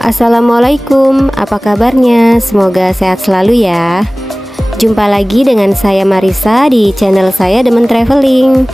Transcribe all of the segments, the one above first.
Assalamualaikum, apa kabarnya? Semoga sehat selalu ya. Jumpa lagi dengan saya Marisa di channel saya Demen Traveling.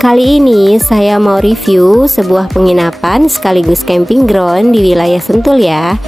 Kali ini saya mau review sebuah penginapan sekaligus camping ground di wilayah Sentul ya,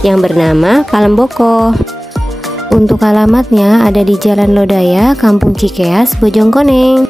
yang bernama Palemboko. Untuk alamatnya ada di Jalan Lodaya, Kampung Cikeas, Bojongkoneng.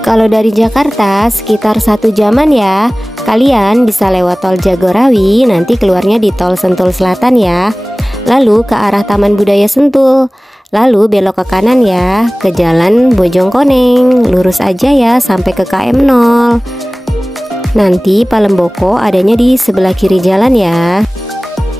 Kalau dari Jakarta sekitar satu jaman ya, Kalian bisa lewat tol Jagorawi, nanti keluarnya di tol Sentul Selatan ya. Lalu ke arah Taman Budaya Sentul. Lalu belok ke kanan ya, ke Jalan Bojongkoneng. Lurus aja ya sampai ke KM 0. Nanti Palemboko adanya di sebelah kiri jalan ya.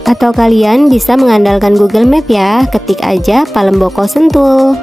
Atau kalian bisa mengandalkan Google Map ya, ketik aja Palemboko Sentul.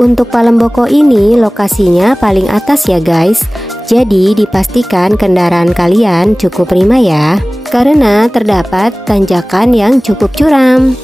Untuk Palemboko ini lokasinya paling atas ya guys jadi dipastikan kendaraan kalian cukup prima ya Karena terdapat tanjakan yang cukup curam.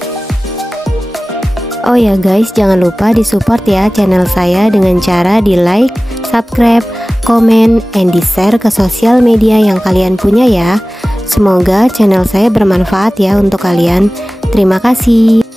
Oh ya guys jangan lupa disupport ya channel saya dengan cara di like, subscribe, komen, and di share ke sosial media yang kalian punya ya. Semoga channel saya bermanfaat ya untuk kalian. Terima kasih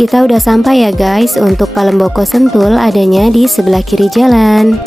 Kita udah sampai ya guys. Untuk Palemboko Sentul adanya di sebelah kiri jalan.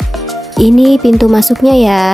Ini pintu masuknya ya.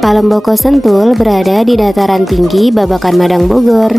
Palemboko Sentul berada di dataran tinggi Babakan Madang Bogor.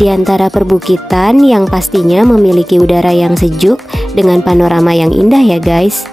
Di antara perbukitan yang pastinya memiliki udara yang sejuk dengan panorama yang indah ya guys.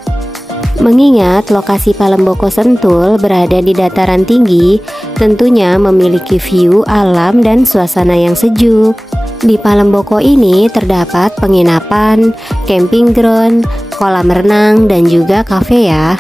Mengingat lokasi Palemboko Sentul berada di dataran tinggi, tentunya memiliki view alam dan suasana yang sejuk. Di Palemboko ini terdapat penginapan, camping ground, kolam renang, dan juga kafe ya.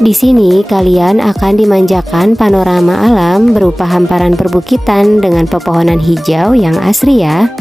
Di sini kalian akan dimanjakan panorama alam berupa hamparan perbukitan dengan pepohonan hijau yang asri ya.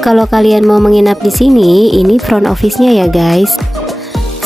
Kalau kalian mau menginap di sini, ini front office-nya ya guys.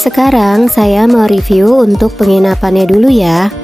Sekarang saya mau review untuk penginapannya dulu ya.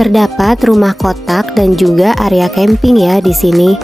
Terdapat rumah kotak dan juga area camping ya di sini.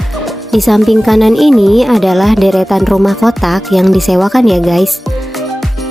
Di samping kanan ini adalah deretan rumah kotak yang disewakan ya guys.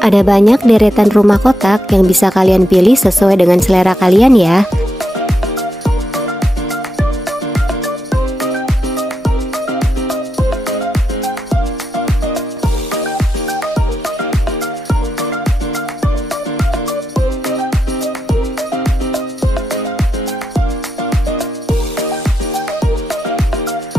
Ada banyak deretan rumah kotak yang bisa kalian pilih sesuai dengan selera kalian ya.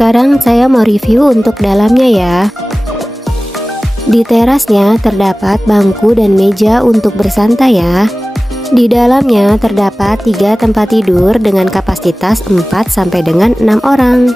Sekarang saya mau review untuk dalamnya ya. Di terasnya terdapat bangku dan meja untuk bersantai ya. Di dalamnya terdapat tiga tempat tidur dengan kapasitas 4 sampai dengan 6 orang.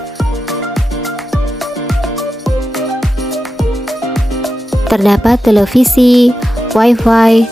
Terdapat televisi, wifi,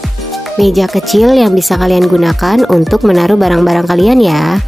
meja kecil yang bisa kalian gunakan untuk menaruh barang-barang kalian ya.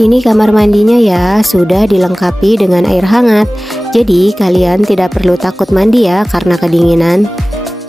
Ini kamar mandinya ya, sudah dilengkapi dengan air hangat. Jadi kalian tidak perlu takut mandi ya karena kedinginan.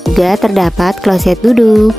Juga terdapat kloset duduk.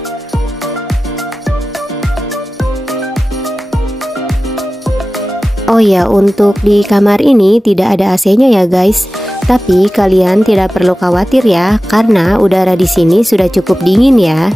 Oh ya, untuk di kamar ini tidak ada AC-nya ya guys. Tapi kalian tidak perlu khawatir ya, karena udara di sini sudah cukup dingin ya.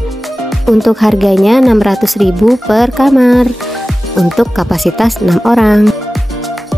Untuk harganya 600.000 per kamar untuk kapasitas 6 orang.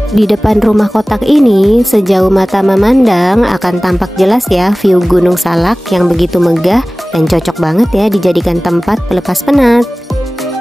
Di depan rumah kotak ini, sejauh mata memandang akan tampak jelas ya view Gunung Salak yang begitu megah dan cocok banget ya dijadikan tempat pelepas penat.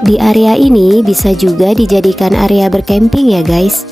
Di area ini bisa juga dijadikan area bercamping ya guys.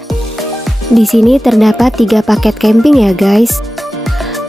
Di sini terdapat tiga paket camping ya guys.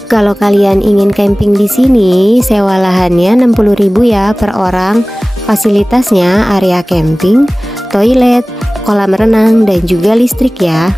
Kalau kalian ingin camping di sini, sewa lahannya 60.000 ya per orang. Fasilitasnya area camping, toilet, kolam renang dan juga listrik ya.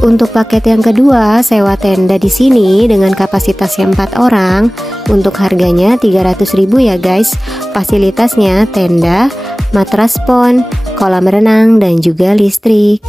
Untuk paket yang kedua, sewa tenda di sini dengan kapasitasnya 4 orang. Untuk harganya 300.000 ya guys. Fasilitasnya tenda, matras pon, kolam renang dan juga listrik.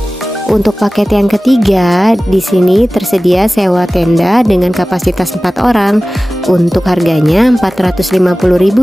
Untuk paket yang ketiga, di sini tersedia sewa tenda dengan kapasitas 4 orang. Untuk harganya 450.000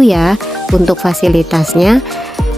ya. Untuk fasilitasnya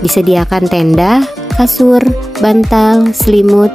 disediakan tenda, kasur, bantal, selimut,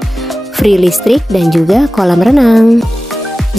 free listrik dan juga kolam renang.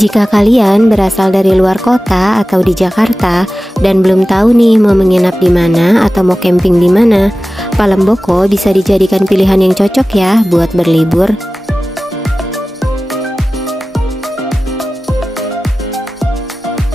Jika kalian berasal dari luar kota atau di Jakarta dan belum tahu nih mau menginap di mana atau mau camping di mana, Palemboko bisa dijadikan pilihan yang cocok ya buat berlibur.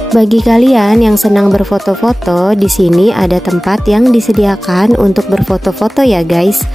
Bagi kalian yang senang berfoto-foto, di sini ada tempat yang disediakan untuk berfoto-foto ya guys,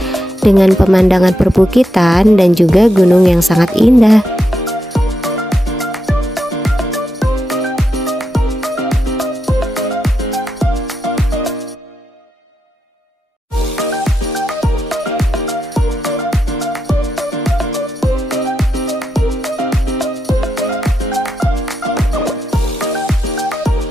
dengan pemandangan perbukitan dan juga gunung yang sangat indah.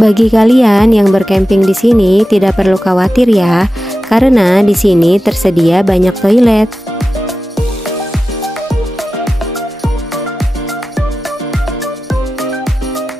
Bagi kalian yang berkemping di sini tidak perlu khawatir ya, karena di sini tersedia banyak toilet.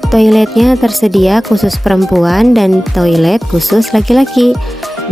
Toiletnya tersedia khusus perempuan dan toilet khusus laki-laki.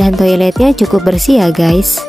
Dan toiletnya cukup bersih ya guys.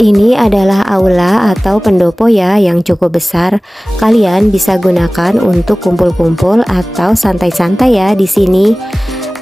Ini adalah aula atau pendopo ya yang cukup besar. Kalian bisa gunakan untuk kumpul-kumpul atau santai-santai ya di sini.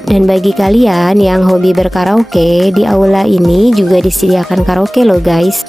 Dan bagi kalian yang hobi berkaraoke, di aula ini juga disediakan karaoke loh guys.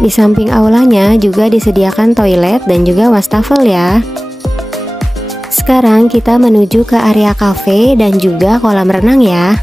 Di samping aulanya juga disediakan toilet dan juga wastafel ya. Sekarang kita menuju ke area cafe dan juga kolam renang ya.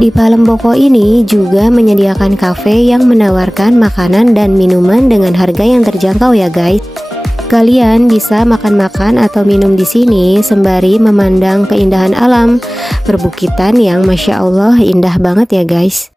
Di Palemboko ini juga menyediakan cafe yang menawarkan makanan dan minuman dengan harga yang terjangkau ya guys. Kalian bisa makan-makan atau minum di sini sembari memandang keindahan alam perbukitan yang masya Allah indah banget ya guys.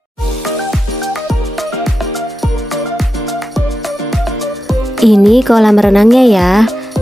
Ini kolam renangnya ya.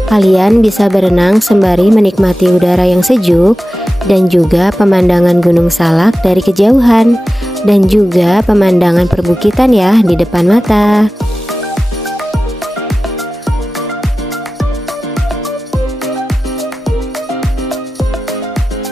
Kalian bisa berenang sembari menikmati udara yang sejuk dan juga pemandangan Gunung Salak dari kejauhan dan juga pemandangan perbukitan ya di depan mata.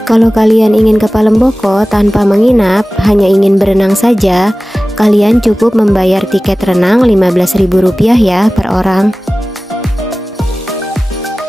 Kalau kalian ingin ke Palemboko tanpa menginap, hanya ingin berenang saja, kalian cukup membayar tiket renang Rp15.000 ya per orang.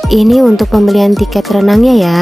Ini untuk pembelian tiket renangnya ya.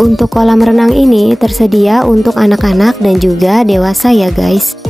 Untuk kolam renang ini tersedia untuk anak-anak dan juga dewasa ya guys.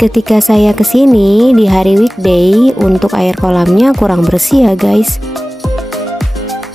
Ketika saya ke sini di hari weekday, untuk air kolamnya kurang bersih ya guys.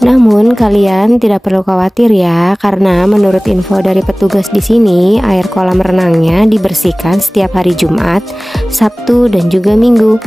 Namun kalian tidak perlu khawatir ya, karena menurut info dari petugas di sini, air kolam renangnya dibersihkan setiap hari Jumat, Sabtu, dan juga Minggu.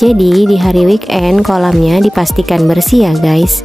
Jadi di hari weekend kolamnya dipastikan bersih ya guys.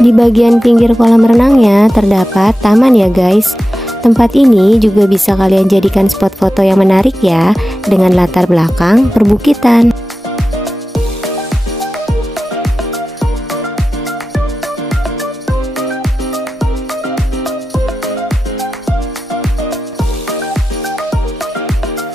Di bagian pinggir kolam renangnya terdapat taman ya guys. Tempat ini juga bisa kalian jadikan spot foto yang menarik ya dengan latar belakang perbukitan.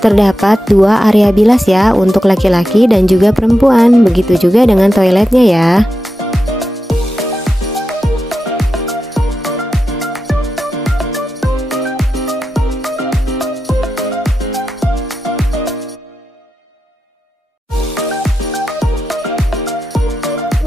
Terdapat dua area bilas ya untuk laki-laki dan juga perempuan, begitu juga dengan toiletnya ya.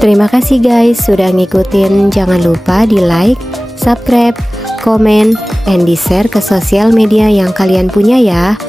Terima kasih guys sudah ngikutin. Jangan lupa di like, subscribe, komen, and di share ke sosial media yang kalian punya ya.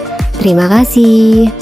Terima kasih.